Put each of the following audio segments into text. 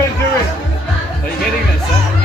going to do it. Are you getting this, France,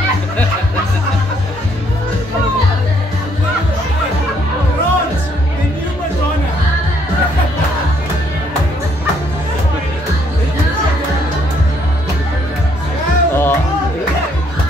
oh,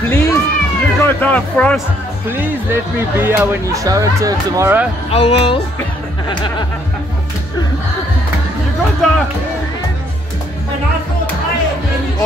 please. You go down first. Please let me be here when you show it to tomorrow. I will.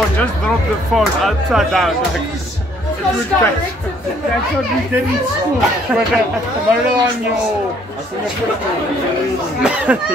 Or just drop the phone upside down. Like, it would catch. That's what we did in school. It on your.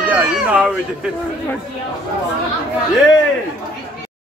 yeah, you know how we did. Yay!